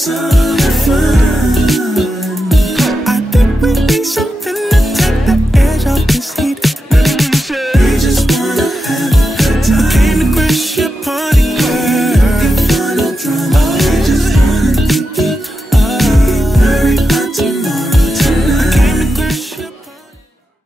some fun.